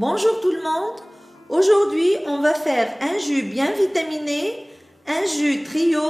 Bonjour tout le monde. Aujourd'hui, on va faire un jus bien vitaminé, un jus trio,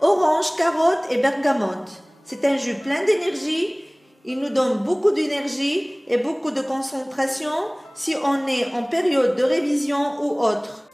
orange, carotte et bergamote. C'est un jus plein d'énergie. Il nous donne beaucoup d'énergie et beaucoup de concentration si on est en période de révision ou autre.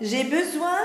J'ai besoin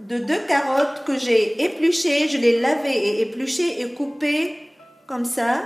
de deux carottes que j'ai épluchées. Je les lavées et épluchées et coupées comme ça.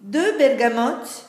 Deux bergamotes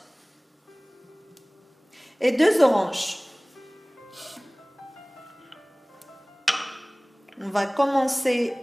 et deux oranges. On va commencer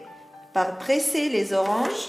par presser les oranges.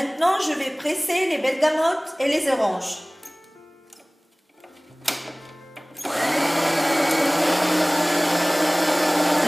Maintenant, je vais presser les bergamotes et les oranges.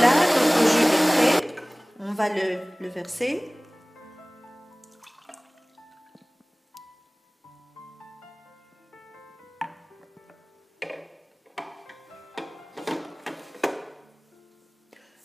Là, notre jus est prêt. On va le, le verser.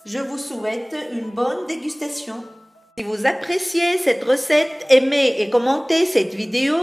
Je vous souhaite une bonne dégustation. Si vous appréciez cette recette, aimez et commentez cette vidéo.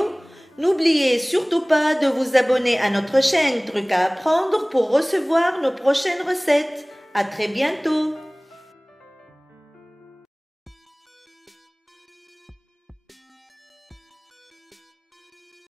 N'oubliez surtout pas de vous abonner à notre chaîne Truc à apprendre pour recevoir nos prochaines recettes. À très bientôt